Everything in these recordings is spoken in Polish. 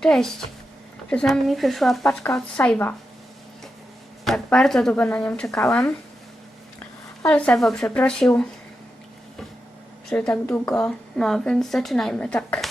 Cześć! Przed nami mi przyszła paczka od Saiwa. Tak bardzo długo na nią czekałem. Ale Saiwo przeprosił, że tak długo. No, więc zaczynajmy, tak.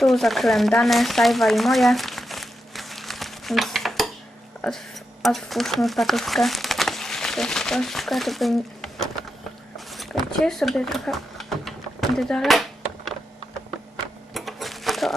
Tu zakryłem dane Saiwa i moje. Więc otw otwórzmy paczówkę. To jest troszkę, to by... Czekajcie, sobie trochę idę dalej. To.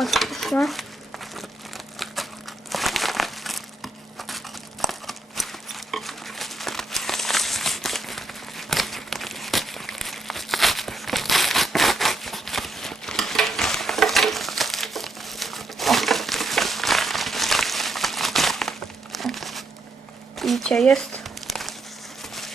Widzicie, jest.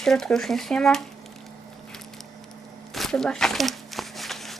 W środku już nic nie ma. Zobaczcie.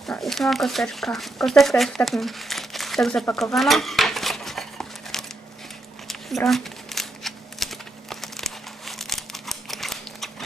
No, jest mała kosteczka. Kosteczka jest w takim, tak zapakowana. Dobra.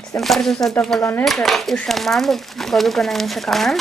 Jestem bardzo zadowolony, że już ją mam, bo, długo na nią czekałem.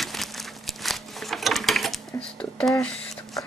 Jest tu też. tak.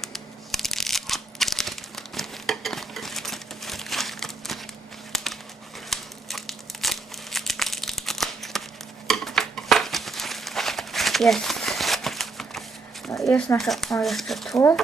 Jest. No, jest nasza. O, jeszcze tu.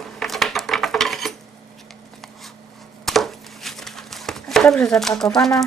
Dobrze zapakowana.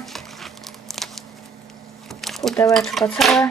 Pudełeczko całe.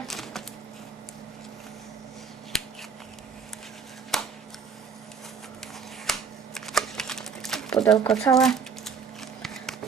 Pudełko całe.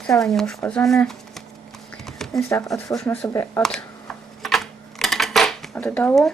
Całe nieuszkodzone. Więc tak, otwórzmy sobie od, od dołu.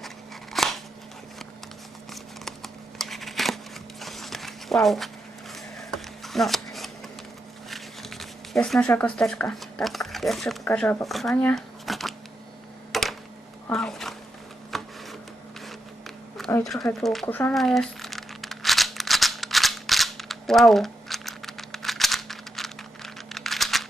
Wow. No. Jest nasza kosteczka. Tak, jeszcze pokażę opakowanie. Wow. Oj, trochę tu ukurzona jest. Wow.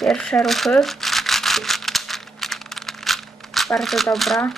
Pierwsze ruchy. Bardzo dobra.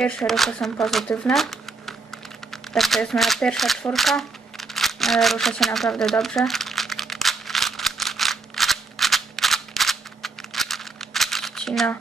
Pierwsze ruchy są pozytywne. Tak, to jest moja pierwsza czwórka, ale rusza się naprawdę dobrze. Ścina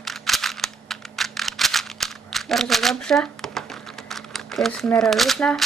bardzo dobrze. To jest w miarę luźne.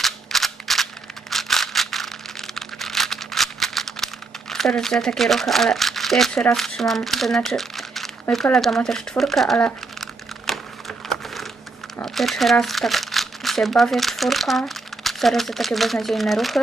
Sorry za takie ruchy, ale pierwszy raz trzymam, to znaczy mój kolega ma też czwórkę, ale no, pierwszy raz tak się bawię czwórką. Sorry za takie beznadziejne ruchy.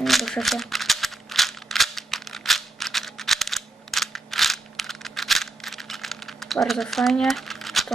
Nie ruszę się. Bardzo fajnie. Tu.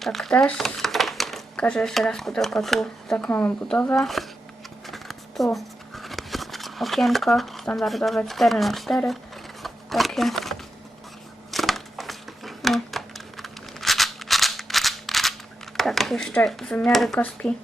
Tak też. Pokażę jeszcze raz pudełko. Tu tak mamy budowę. Tu okienko standardowe 4 na 4 Takie. Tak, jeszcze wymiary kostki.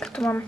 Jak tu mam.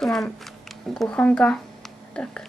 Tu mam głuchonga. Tak.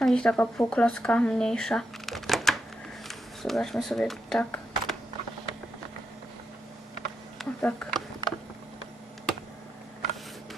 No gdzieś taka półklocka mniejsza. Zobaczmy sobie tak. O tak.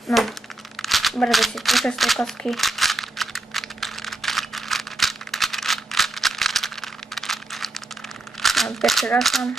No. Bardzo się cieszę z tej kostki. No, mam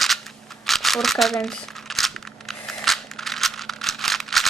czwórkę, więc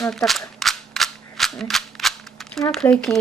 no tak. Naklejki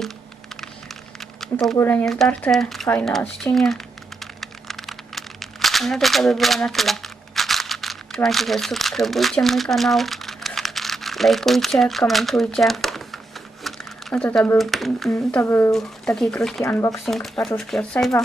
w ogóle nie zdarte, fajne odcienie. No to to by było na tyle. Trzymajcie się, subskrybujcie mój kanał, lajkujcie, komentujcie. No to to był, to był taki krótki unboxing paczuszki od Save'a.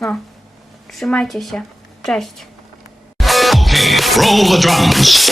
No, trzymajcie się. Cześć. Roll the drums.